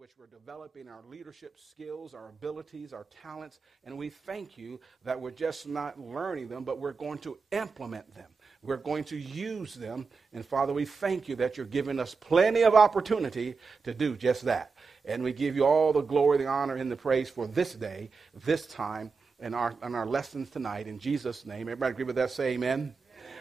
which we're developing our leadership skills, our abilities, our talents, and we thank you that we're just not learning them, but we're going to implement them. We're going to use them. And Father, we thank you that you're giving us plenty of opportunity to do just that. And we give you all the glory, the honor, and the praise for this day, this time, and our, and our lessons tonight. In Jesus' name. Everybody agree with that? Say amen.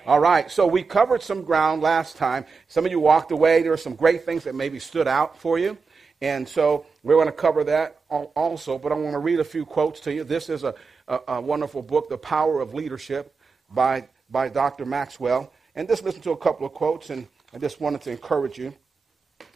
All right, so we covered some ground last time. Some of you walked away. There were some great things that maybe stood out for you. And so we're going to cover that also, but I want to read a few quotes to you. This is a, a, a wonderful book, The Power of Leadership by, by Dr. Maxwell. And just listen to a couple of quotes, and I just wanted to encourage you.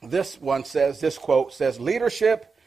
This one says, this quote says, leadership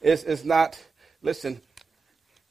is, is not, listen,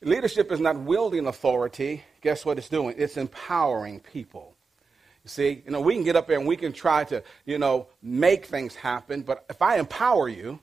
leadership is not wielding authority. Guess what it's doing? It's empowering people. You see, you know, we can get up there and we can try to, you know, make things happen, but if I empower you,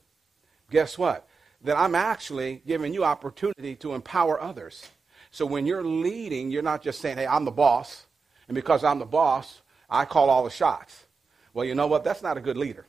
guess what? That I'm actually giving you opportunity to empower others. So when you're leading, you're not just saying, hey, I'm the boss, and because I'm the boss, I call all the shots. Well, you know what? That's not a good leader.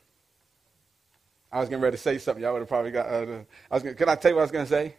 I was getting ready to say something. Y'all would have probably got. Uh, I was. Gonna, can I tell you what I was going to say?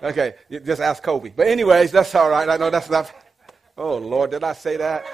Okay, just ask Kobe. But anyways, that's all right. I know that's not. Oh Lord, did I say that?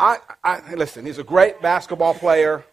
I, I listen. He's a great basketball player.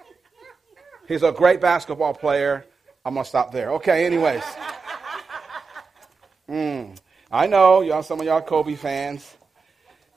He's a great basketball player. I'm going to stop there. Okay, anyways. Mm, I know y'all, some of y'all Kobe fans.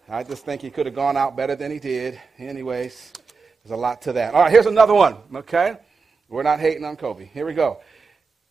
I just think he could have gone out better than he did. Anyways, there's a lot to that. All right, here's another one, okay? We're not hating on Kobe. Here we go.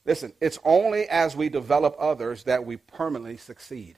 Listen, it's only as we develop others that we permanently succeed.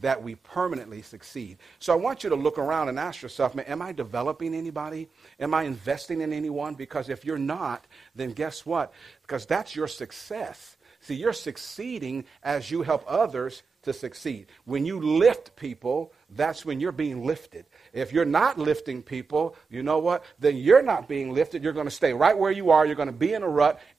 That we permanently succeed. So I want you to look around and ask yourself, man, am I developing anybody? Am I investing in anyone? Because if you're not, then guess what? Because that's your success. See, you're succeeding as you help others to succeed. When you lift people, that's when you're being lifted. If you're not lifting people, you know what? Then you're not being lifted. You're going to stay right where you are. You're going to be in a rut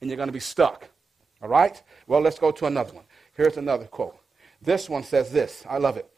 and you're going to be stuck. All right? Well, let's go to another one. Here's another quote. This one says this. I love it.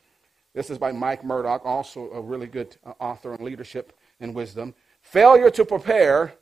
This is by Mike Murdock, also a really good uh, author on leadership and wisdom. Failure to prepare,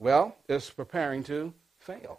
well, is preparing to fail.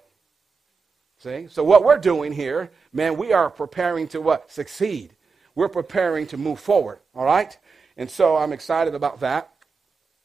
See? So what we're doing here, man, we are preparing to what? Succeed. We're preparing to move forward, all right? And so I'm excited about that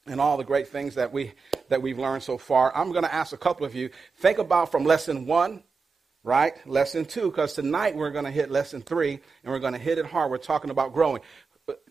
and all the great things that we that we've learned so far. I'm going to ask a couple of you think about from lesson 1 right? Lesson 2 cuz tonight we're going to hit lesson 3 and we're going to hit it hard. We're talking about growing.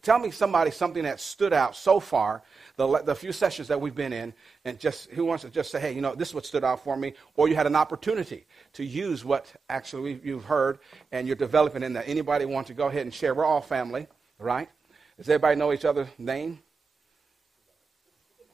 Tell me somebody something that stood out so far the, the few sessions that we've been in, and just who wants to just say, hey, you know, this is what stood out for me, or you had an opportunity to use what actually you've heard and you're developing in that. Anybody want to go ahead and share? We're all family, right? Does everybody know each other's name?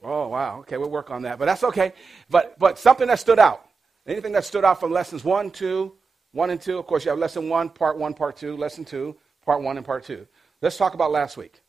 Oh, wow. Okay, we'll work on that. But that's okay. But, but something that stood out. Anything that stood out from lessons one, two, one and two. Of course, you have lesson one, part one, part two, lesson two, part one, and part two. Let's talk about last week.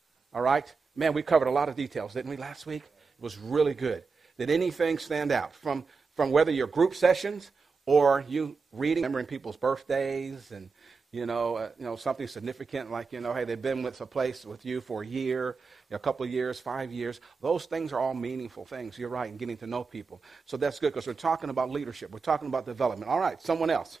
All right? Man, we covered a lot of details, didn't we, last week? It was really good. Did anything stand out from, from whether your group sessions or you reading, remembering people's birthdays and, you know, uh, you know, something significant like, you know, hey, they've been with a place with you for a year, a couple of years, five years. Those things are all meaningful things. You're right, in getting to know people. So that's good because we're talking about leadership. We're talking about development. All right, someone else.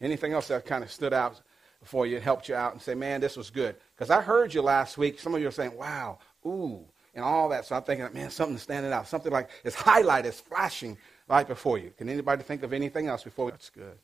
Anything else that kind of stood out for you, helped you out, and say, man, this was good. Because I heard you last week. Some of you are saying, wow, ooh, and all that. So I'm thinking, man, something's standing out. Something like it's highlighted, it's flashing right before you. Can anybody think of anything else before we? That's good.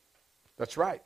That's right.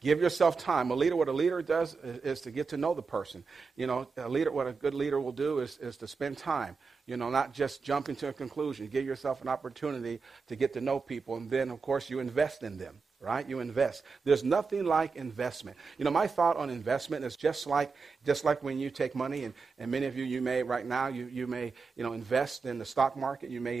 Give yourself time. A leader, what a leader does is, is, to get to know the person. You know, a leader, what a good leader will do is, is to spend time. You know, not just jump into a conclusion. Give yourself an opportunity to get to know people, and then, of course, you invest in them right? You invest. There's nothing like investment. You know, my thought on investment is just like just like when you take money and, and many of you you may right now you, you may, you know, invest in the stock market. You may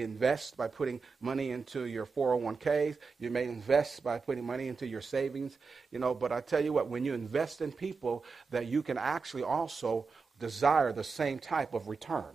invest by putting money into your 401ks. You may invest by putting money into your savings, you know, but I tell you what, when you invest in people that you can actually also desire the same type of return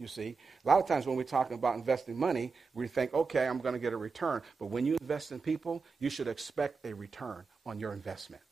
you see. A lot of times when we're talking about investing money, we think, okay, I'm going to get a return. But when you invest in people, you should expect a return on your investment.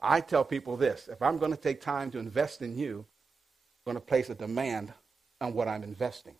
I tell people this if I'm going to take time to invest in you, I'm going to place a demand on what I'm investing.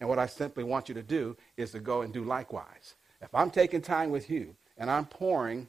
And what I simply want you to do is to go and do likewise. If I'm taking time with you and I'm pouring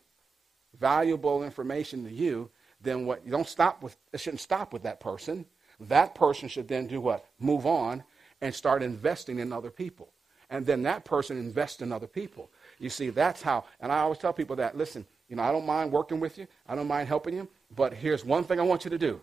valuable information to you, then what you don't stop with it shouldn't stop with that person. That person should then do what? Move on and start investing in other people. And then that person invests in other people. You see, that's how, and I always tell people that, listen, you know, I don't mind working with you, I don't mind helping you, but here's one thing I want you to do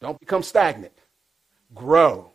don't become stagnant, grow.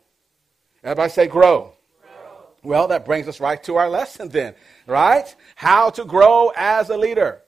Everybody say grow. grow. Well, that brings us right to our lesson then, right? How to grow as a leader.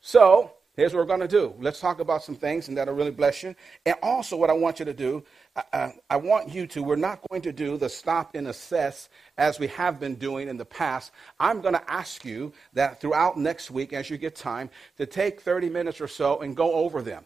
So, here's what we're going to do. Let's talk about some things, and that'll really bless you. And also, what I want you to do, I, want you to, we're not going to do the stop and assess as we have been doing in the past. I'm going to ask you that throughout next week, as you get time, to take 30 minutes or so and go over them,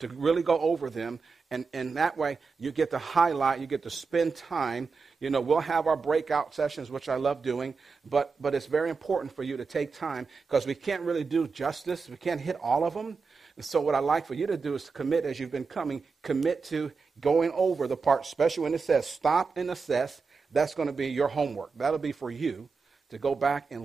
to really go over them and, and that way you get to highlight, you get to spend time. You know, we'll have our breakout sessions, which I love doing, but, but it's very important for you to take time because we can't really do justice. We can't hit all of them. And so what I like for you to do is to commit as you've been coming, commit to going over the part, especially when it says stop and assess. That's going to be your homework. That'll be for you to go back and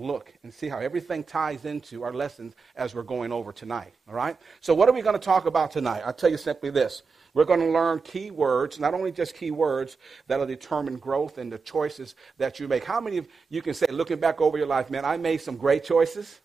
look and see how everything ties into our lessons as we're going over tonight. All right? So, what are we going to talk about tonight? I'll tell you simply this we're going to learn key words, not only just key words that'll determine growth and the choices that you make. How many of you can say, looking back over your life, man, I made some great choices?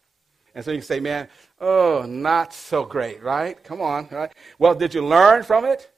And so you can say, man, oh, not so great, right? Come on, right? Well, did you learn from it?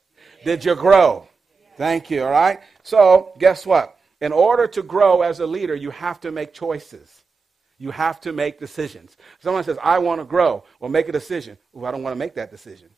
Did you grow? Thank you, all right? So, guess what? In order to grow as a leader, you have to make choices. You have to make decisions. Someone says, I want to grow. Well, make a decision. Well, I don't want to make that decision.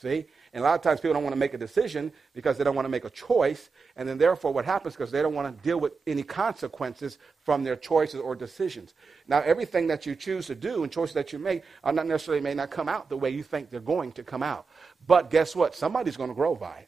See? And a lot of times people don't want to make a decision because they don't want to make a choice. And then therefore what happens because they don't want to deal with any consequences from their choices or decisions. Now everything that you choose to do and choices that you make are not necessarily may not come out the way you think they're going to come out. But guess what? Somebody's going to grow by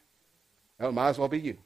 it. Might as well be you.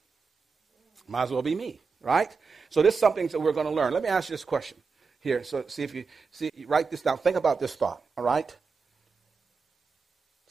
Might as well be me, right? So this is something that we're going to learn. Let me ask you this question here. So see if you see write this down. Think about this thought, all right?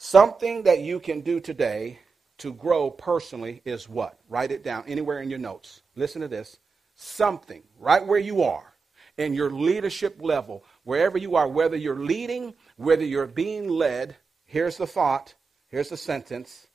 Something that you can do today to grow personally is what? Write it down anywhere in your notes. Listen to this. Something right where you are in your leadership level, wherever you are, whether you're leading, whether you're being led. Here's the thought. Here's the sentence.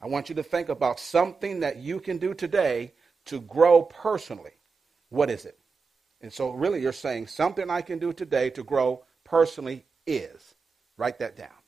I want you to think about something that you can do today to grow personally. What is it? And so, really, you're saying something I can do today to grow personally is. Write that down.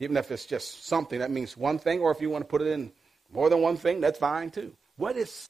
Even if it's just something that means one thing, or if you want to put it in more than one thing, that's fine too. What is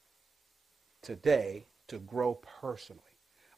today to grow personally?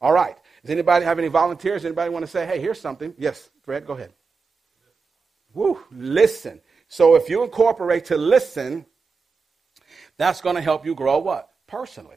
All right. Does anybody have any volunteers? Anybody want to say, hey, here's something? Yes, Fred, go ahead. Woo, listen. So if you incorporate to listen, that's going to help you grow what? Personally.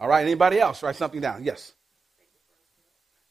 All right. Anybody else? Write something down. Yes.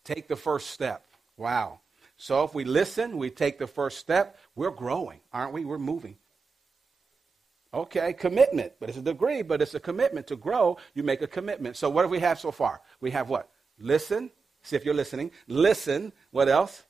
Take the first step. Wow. So if we listen, we take the first step, we're growing, aren't we? We're moving. Okay, commitment, but it's a degree, but it's a commitment. To grow, you make a commitment. So what do we have so far? We have what? Listen. See if you're listening. Listen. What else?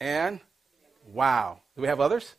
And wow. Do we have others?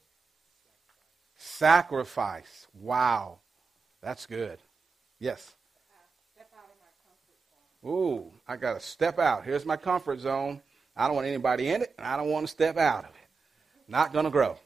Sacrifice. Wow. That's good. Yes. Ooh, I got to step out. Here's my comfort zone. I don't want anybody in it, and I don't want to step out of it. Not going to grow.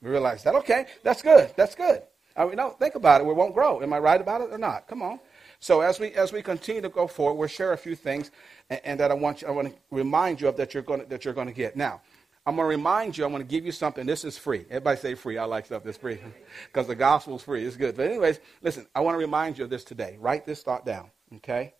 We realize that, okay, that's good. That's good. I mean, no, think about it. We won't grow. Am I right about it or not? Come on. So as we as we continue to go forward, we'll share a few things, and, and that I want you, I want to remind you of that you're going to, that you're going to get. Now, I'm going to remind you. I'm going to give you something. This is free. Everybody say free. I like stuff that's free because the gospel is free. It's good. But anyways, listen. I want to remind you of this today. Write this thought down. Okay.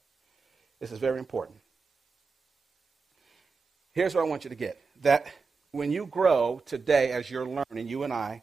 This is very important here's what I want you to get that when you grow today, as you're learning, you and I,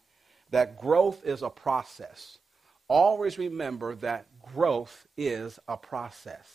that growth is a process. Always remember that growth is a process.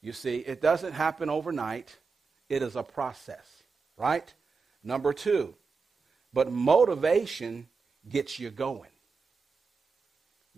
You see, it doesn't happen overnight, it is a process, right? Number two, but motivation gets you going.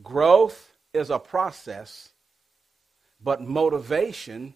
Growth is a process, but motivation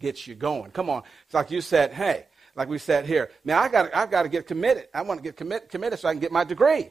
gets you going. Come on. It's like you said, hey, like we said here, man, I got I've got to get committed. I want to get commit, committed so I can get my degree.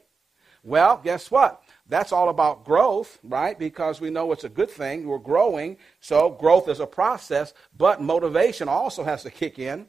Well, guess what? That's all about growth, right? Because we know it's a good thing. We're growing. So growth is a process, but motivation also has to kick in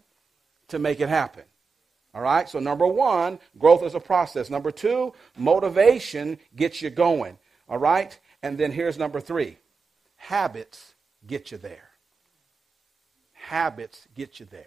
to make it happen. All right? So, number one, growth is a process. Number two, motivation gets you going. All right? And then here's number three habits get you there. Habits get you there.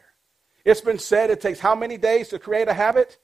It's been said it takes how many days to create a habit?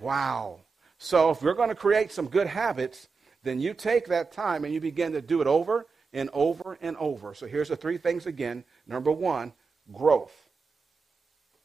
Wow. So, if we're going to create some good habits, then you take that time and you begin to do it over and over and over. So, here's the three things again. Number one, growth.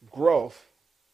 Growth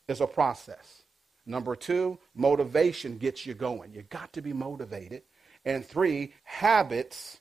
is a process. Number two, motivation gets you going. You got to be motivated. And three, habits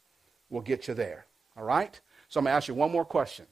will get you there. All right? So I'm going to ask you one more question.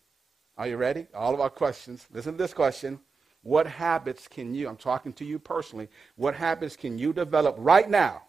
Are you ready? All of our questions. Listen to this question. What habits can you, I'm talking to you personally, what habits can you develop right now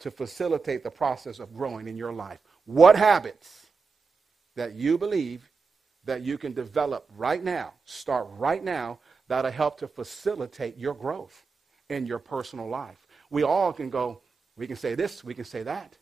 to facilitate the process of growing in your life? What habits that you believe that you can develop right now, start right now, that'll help to facilitate your growth in your personal life. We all can go, we can say this, we can say that.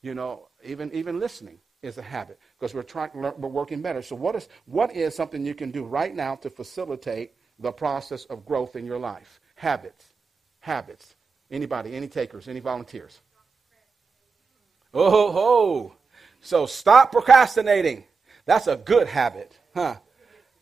You know, even, even listening is a habit because we're trying, to learn, we're working better. So what is, what is something you can do right now to facilitate the process of growth in your life? Habits. Habits. Anybody, any takers, any volunteers? Oh, ho, ho. So stop procrastinating. That's a good habit, huh?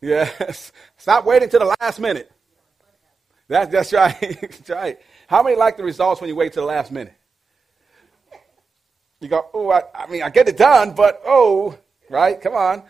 Yes. Stop waiting to the last minute. That, that's right. that's right. How many like the results when you wait to the last minute? You go, oh, I, I mean, I get it done, but oh, right? Come on.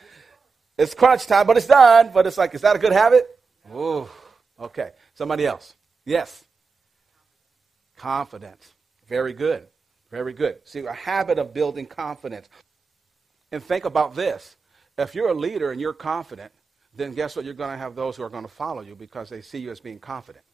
It's crunch time, but it's done. But it's like, is that a good habit? Oh, okay. Somebody else. Yes. Confidence. Very good. Very good. See, a habit of building confidence. And think about this. If you're a leader and you're confident, then guess what? You're going to have those who are going to follow you because they see you as being confident.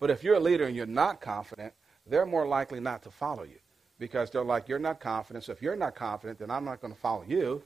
But if you're a leader and you're not confident, they're more likely not to follow you because they're like, you're not confident. So if you're not confident, then I'm not going to follow you.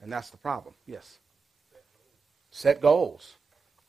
And that's the problem. Yes. Set goals.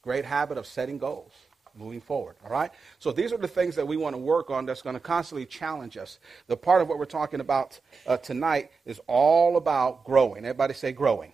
Great habit of setting goals moving forward. All right? So these are the things that we want to work on that's going to constantly challenge us. The part of what we're talking about uh, tonight is all about growing. Everybody say growing.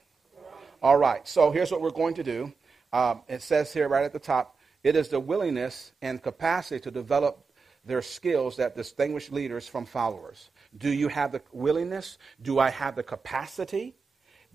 All right, so here's what we're going to do. Um, it says here right at the top it is the willingness and capacity to develop their skills that distinguish leaders from followers. Do you have the willingness? Do I have the capacity?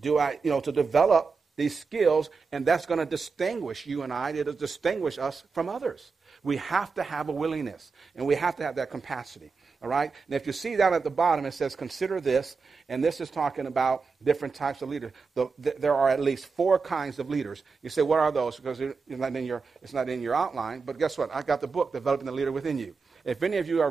Do I, you know, to develop these skills? And that's going to distinguish you and I. It'll distinguish us from others. We have to have a willingness, and we have to have that capacity. All right? And if you see down at the bottom, it says, consider this, and this is talking about different types of leaders. The, the, there are at least four kinds of leaders. You say, what are those? Because it's not, in your, it's not in your outline. But guess what? I got the book, Developing the Leader Within You. If any of you are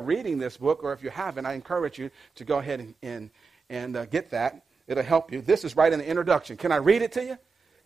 reading this book, or if you haven't, I encourage you to go ahead and, and, and uh, get that. It'll help you. This is right in the introduction. Can I read it to you?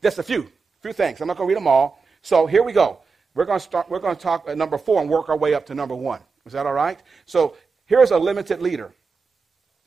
Just a few, few things. I'm not going to read them all. So here we go. We're going to start. We're going to talk at number four and work our way up to number one. Is that all right? So Here's a limited leader.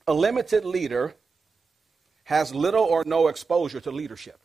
A limited leader has little or no exposure to leadership.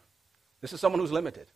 This is someone who's limited.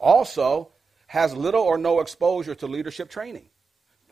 Also, has little or no exposure to leadership training.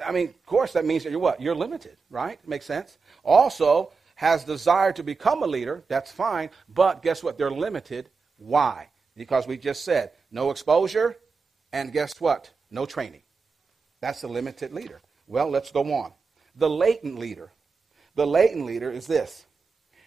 I mean, of course, that means that you're what? You're limited, right? Makes sense. Also, has desire to become a leader. That's fine. But guess what? They're limited. Why? Because we just said no exposure, and guess what? No training. That's a limited leader. Well, let's go on. The latent leader. The latent leader is this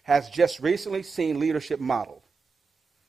has just recently seen leadership modeled,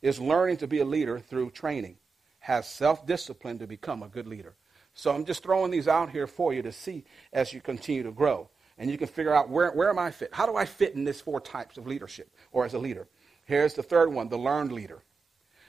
is learning to be a leader through training, has self discipline to become a good leader. So I'm just throwing these out here for you to see as you continue to grow. And you can figure out where, where am I fit? How do I fit in this four types of leadership or as a leader? Here's the third one the learned leader.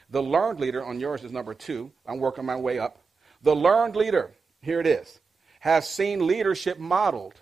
The learned leader on yours is number two. I'm working my way up. The learned leader, here it is, has seen leadership modeled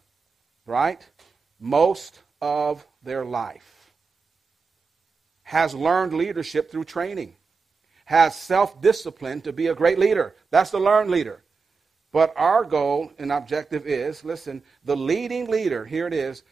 right? Most of their life. Has learned leadership through training. Has self discipline to be a great leader. That's the learned leader. But our goal and objective is listen, the leading leader, here it is,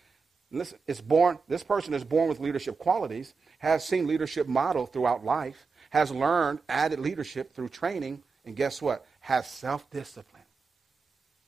listen, is born, this person is born with leadership qualities, has seen leadership model throughout life, has learned added leadership through training, and guess what? Has self discipline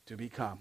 to become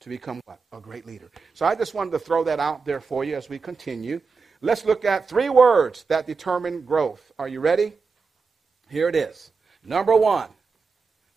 to become what? A great leader. So I just wanted to throw that out there for you as we continue. Let's look at three words that determine growth. Are you ready? Here it is. Number one,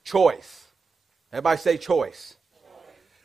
choice. Everybody say choice.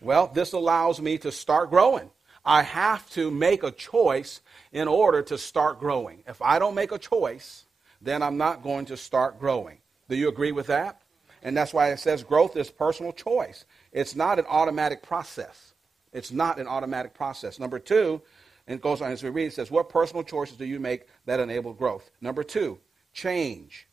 Well, this allows me to start growing. I have to make a choice in order to start growing. If I don't make a choice, then I'm not going to start growing. Do you agree with that? And that's why it says growth is personal choice. It's not an automatic process. It's not an automatic process. Number two, and it goes on as we read, it says, What personal choices do you make that enable growth? Number two, change.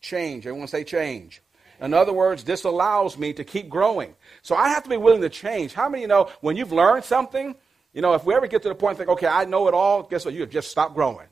Change. Everyone say change. In other words, this allows me to keep growing. So I have to be willing to change. How many you know when you've learned something, you know, if we ever get to the point and think, okay, I know it all, guess what? You have just stopped growing.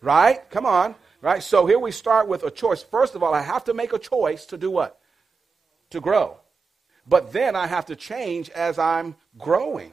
Right? Come on. Right? So here we start with a choice. First of all, I have to make a choice to do what? To grow. But then I have to change as I'm growing.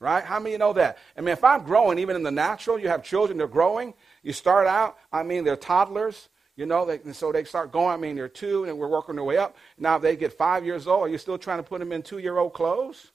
Right? How many of you know that? I mean, if I'm growing, even in the natural, you have children, they're growing. You start out, I mean, they're toddlers. You know, they, so they start going. I mean, they're two, and we're working their way up. Now they get five years old. Are you still trying to put them in two-year-old clothes?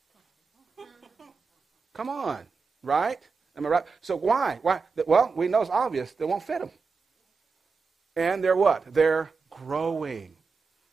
Come on, right? Am I right? So why? Why? Well, we know it's obvious. They won't fit them. And they're what? They're growing.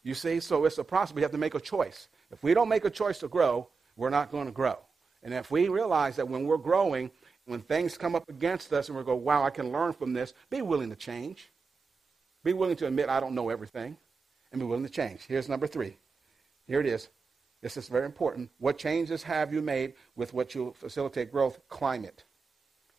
You see, so it's a process. We have to make a choice. If we don't make a choice to grow, we're not going to grow. And if we realize that when we're growing, when things come up against us and we go, wow, I can learn from this, be willing to change. Be willing to admit I don't know everything and be willing to change. Here's number three. Here it is. This is very important. What changes have you made with what you facilitate growth? Climate.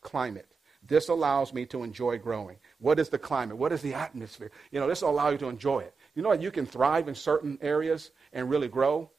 Climate. This allows me to enjoy growing. What is the climate? What is the atmosphere? You know, this will allow you to enjoy it. You know, you can thrive in certain areas and really grow,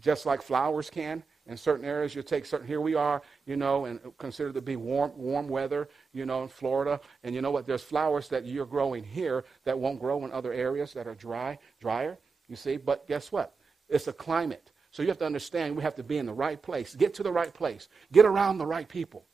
just like flowers can. In certain areas, you take certain, here we are, you know, and consider to be warm, warm weather, you know, in Florida. And you know what? There's flowers that you're growing here that won't grow in other areas that are dry, drier, you see. But guess what? It's a climate. So you have to understand we have to be in the right place, get to the right place, get around the right people,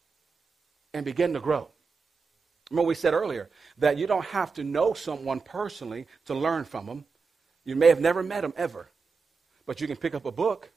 and begin to grow. Remember, we said earlier that you don't have to know someone personally to learn from them. You may have never met them ever, but you can pick up a book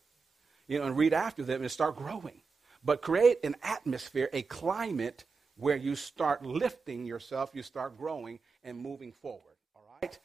you know, and read after them and start growing. But create an atmosphere, a climate where you start lifting yourself, you start growing and moving forward. All right?